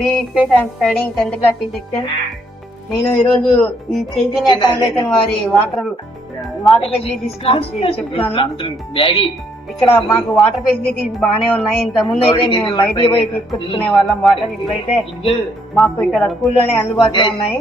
Deekshith and studying tenth class section. నేను ఈరోజు ఈ చైతన్య ఫౌండేషన్ వారి వాటర్ వాటర్ ఫెసిలిటీస్ గురించి చెప్తున్నాను. ఇక్కడ మాకు వాటర్ ఫెసిలిటీస్ బాగానే ఉన్నాయి. ఇంత ముందు అయితే మేము బయటికి పోయి తీసుకొచ్చుకునే వాళ్ళం వాటర్ ఇప్పుడైతే మాకు ఇక్కడ స్కూల్లోనే అందుబాటులో ఉన్నాయి.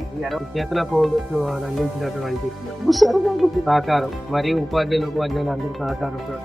అందించినటువంటి సహకారం మరియు ఉపాధ్యాయులు ఉపాధ్యాయులు అందరి సహకారంతో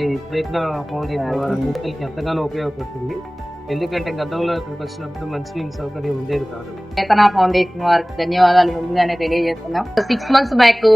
ఈ ప్రయత్న ఫౌండేషన్ వారి పిల్లలకి ఎంతగానో ఉపయోగపడుతుంది. ఎందుకంటే గతంలో ఇక్కడికి వచ్చినప్పుడు మంచినీళ్ళ సౌకర్యం ఉండేది కాదు. చేతనా ఫౌండేషన్ వారికి ధన్యవాదాలు ముందుగానే తెలియజేస్తున్నాం. Six months back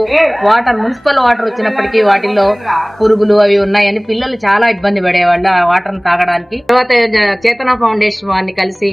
water municipal water వచ్చినప్పటికీ వాటిల్లో పురుగులు అవి ఉన్నాయని పిల్లలు చాలా ఇబ్బంది పడేవాళ్ళు ఆ వాటర్ తాగడానికి. తర్వాత చేతనా ఫౌండేషన్ వారిని కలిసి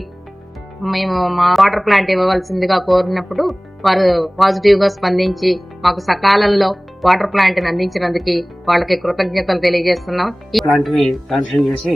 మేము మా వాటర్ ప్లాంట్ ఇవ్వవలసిందిగా కోరినప్పుడు వారు పాజిటివ్గా స్పందించి మాకు సకాలంలో వాటర్ ప్లాంట్ అందించినందుకు వాళ్ళకి కృతజ్ఞతలు తెలియజేస్తున్నాం. ఇలాంటివి కన్సిడర్ చేసి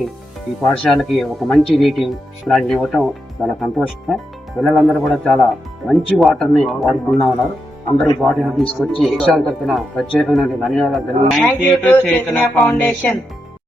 ఈ పాఠశాలకి ఒక మంచి నీటి ప్లాంట్ ఇవ్వటం చాలా సంతోషంగా పిల్లలందరూ కూడా చాలా మంచి వాటర్ని వాడుకున్నా ఉన్నారు. అందరూ బాటిల్ తీసుకొచ్చి తరఫున ప్రత్యేకమైన ధన్యవాదాలు. ఫౌండేషన్